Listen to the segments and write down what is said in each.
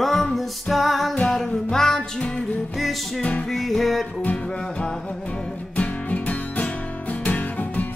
From the start, I remind you that this should be head over heart.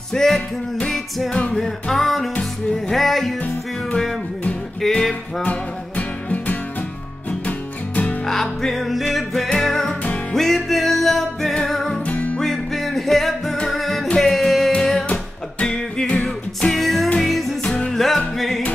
Secondly, tell me honestly how you feel when we're apart. I've been living, we've been loving, we've been heaven and hell. I give you ten reasons to love me.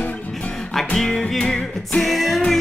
I give you ten reasons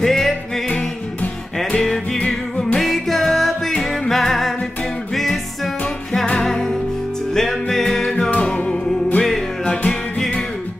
to hate me. And if you will make up your mind, if you be so kind to let me know, will I give you,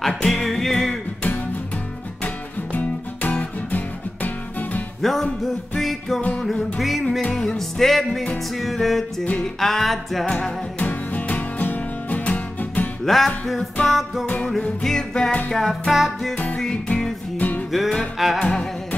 I give you. Number three gonna be me and stab me till the day I die. Life before gonna give back, I fight defeat, give you the eye.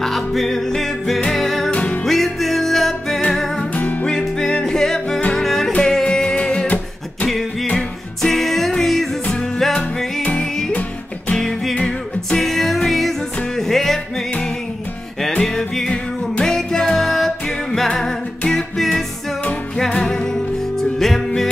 I've been living, we've been loving, we've been heaven and hell. I give you ten reasons to love me. I give you ten reasons to hate me. And if you make up your mind, you'd be so kind to let me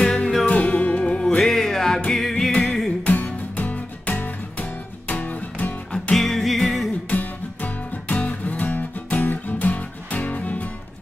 give you, I give you.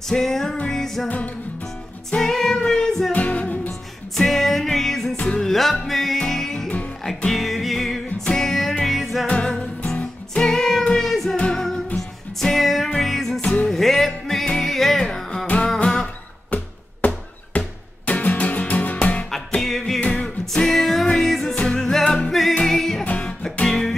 Ten reasons, ten reasons, ten reasons to love me. I give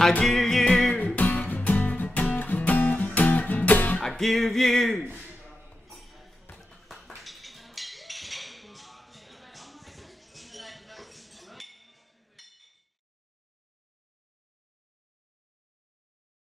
I give you, I give you